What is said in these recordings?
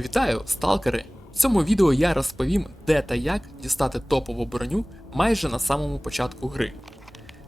Вітаю, сталкери! В цьому відео я розповім, де та як дістати топову броню майже на самому початку гри.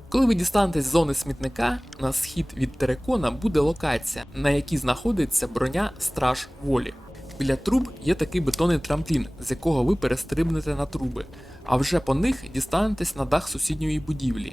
Коли ви дістанетесь з зони смітника, на схід від терекона буде локація, на якій знаходиться броня Страж Волі. Біля труб є такий бетонний трамплін, з якого ви перестрибнете на труби, а вже по них дістанетесь на дах сусідньої будівлі.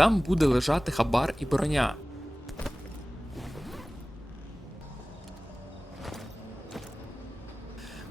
Там буде лежати хабар і броня.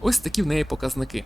Ось такі в неї показники.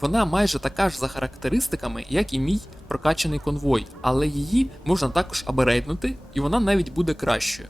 Вона майже така ж за характеристиками, як і мій прокачаний конвой, але її можна також аберейднути, і вона навіть буде кращою.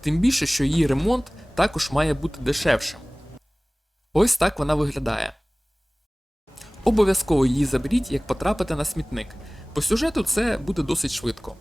Тим більше, що її ремонт також має бути дешевшим. Ось так вона виглядає. Обов'язково її заберіть, як потрапите на смітник. По сюжету це буде досить швидко.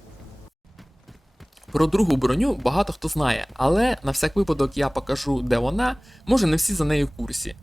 Про другу броню багато хто знає, але на всяк випадок я покажу, де вона, може не всі за нею в курсі.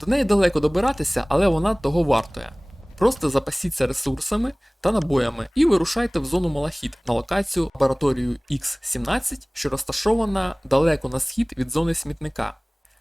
До неї далеко добиратися, але вона того вартує. Просто запасіться ресурсами та набоями і вирушайте в зону Малахіт на локацію лабораторію X17, що розташована далеко на схід від зони смітника.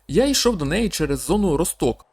Я йшов до неї через зону Росток.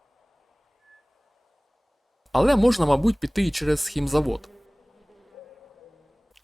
Але можна, мабуть, піти і через хімзавод.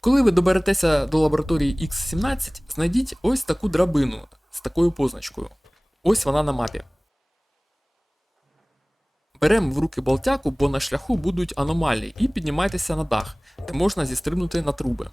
Коли ви доберетеся до лабораторії X17, знайдіть ось таку драбину з такою позначкою. Ось вона на мапі. Беремо в руки болтяку, бо на шляху будуть аномалії, і піднімайтеся на дах, де можна зістрибнути на труби.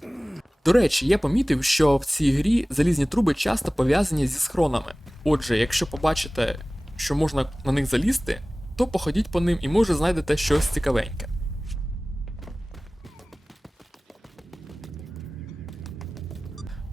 До речі, я помітив, що в цій грі залізні труби часто пов'язані зі схронами. Отже, якщо побачите, що можна на них залізти, то походіть по ним і може знайдете щось цікавеньке.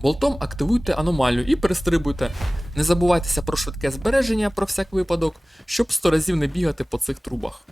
Болтом активуйте аномалію і перестрибуйте. Не забувайтеся про швидке збереження про всяк випадок, щоб 100 разів не бігати по цих трубах.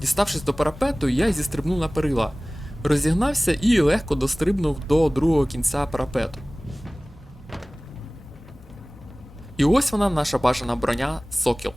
Діставшись до парапету, я зістрибнув на перила, розігнався і легко дострибнув до другого кінця парапету. І ось вона наша бажана броня Сокіл.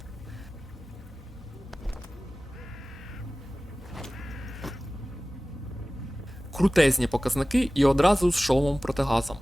Крутезні показники і одразу з шоломом протигазом.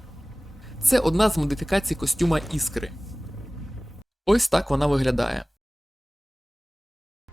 Це одна з модифікацій костюма Іскри. Ось так вона виглядає.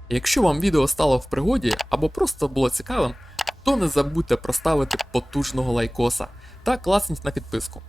Якщо вам відео стало в пригоді або просто було цікавим, то не забудьте проставити потужного лайкоса та класніть на підписку.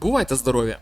Бувайте здорові!